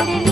Thank you.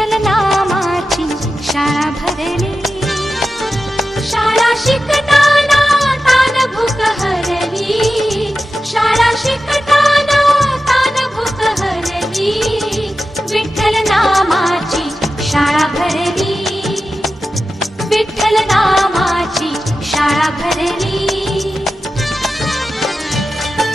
सरलनामाची शाळा भरली. शाळा शाला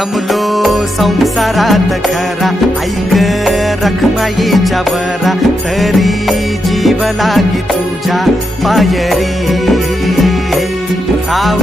रमलो संसारात खरा. ऐक रखमाईच्या वरा. तरी जीव लागी तुझ्या पायरी. राव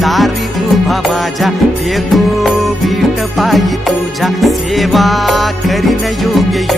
दारी उभा माझ्या. देखो बीट पायी तुझ्या. सेवा करीन योग्य